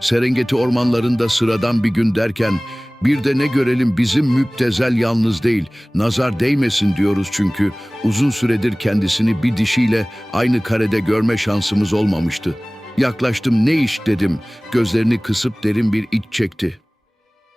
Serengeti ormanlarında sıradan bir gün derken bir de ne görelim bizim müptezel yalnız değil, nazar değmesin diyoruz çünkü uzun süredir kendisini bir dişiyle aynı karede görme şansımız olmamıştı. Yaklaştım ne iş dedim, gözlerini kısıp derin bir iç çekti.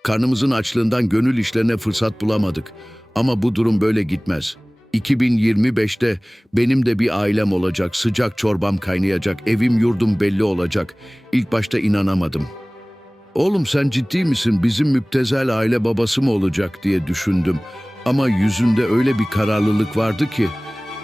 Karnımızın açlığından gönül işlerine fırsat bulamadık. Ama bu durum böyle gitmez. 2025'te benim de bir ailem olacak, sıcak çorbam kaynayacak, evim yurdum belli olacak. İlk başta inanamadım. Oğlum sen ciddi misin bizim müptezel aile babası mı olacak diye düşündüm. Ama yüzünde öyle bir kararlılık vardı ki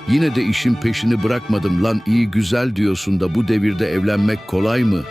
yine de işin peşini bırakmadım. Lan iyi güzel diyorsun da bu devirde evlenmek kolay mı?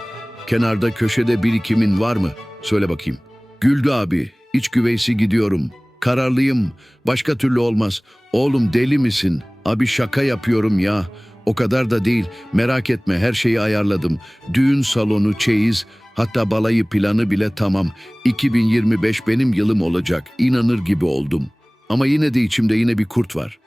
Kenarda köşede birikimin var mı? Söyle bakayım. Güldü abi. İç güveysi gidiyorum. Kararlıyım. Başka türlü olmaz. Oğlum deli misin? Abi şaka yapıyorum ya. O kadar da değil. Merak etme her şeyi ayarladım. Düğün salonu, çeyiz, hatta balayı planı bile tamam. 2025 benim yılım olacak. İnanır gibi oldum. Ama yine de içimde yine bir kurt var.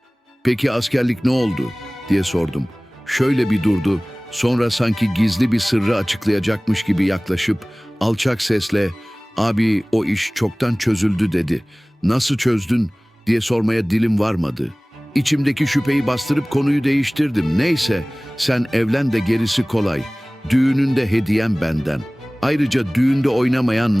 Peki askerlik ne oldu? diye sordum. Şöyle bir durdu. Sonra sanki gizli bir sırrı açıklayacakmış gibi yaklaşıp alçak sesle "Abi o iş çoktan çözüldü." dedi. "Nasıl çözdün?" diye sormaya dilim varmadı. İçimdeki şüpheyi bastırıp konuyu değiştirdim. Neyse, sen evlen de gerisi kolay. Düğününde hediyem benden. Ayrıca düğünde oynamayan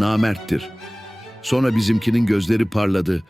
namerttir. Sonra bizimkinin gözleri parladı.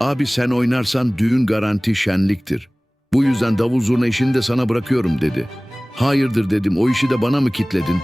Abi sen oynarsan düğün garanti şenliktir. Bu yüzden davul zurna işini de sana bırakıyorum dedi. Hayırdır dedim o işi de bana mı kitledin?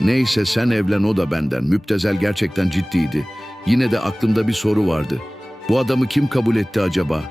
Neyse sen evlen o da benden. Müptezel gerçekten ciddiydi. Yine de aklımda bir soru vardı. Bu adamı kim kabul etti acaba?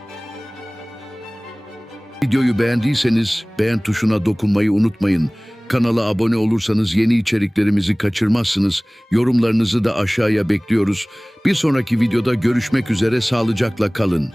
Videoyu beğendiyseniz beğen tuşuna dokunmayı unutmayın. Kanala abone olursanız yeni içeriklerimizi kaçırmazsınız. Yorumlarınızı da aşağıya bekliyoruz. Bir sonraki videoda görüşmek üzere sağlıcakla kalın.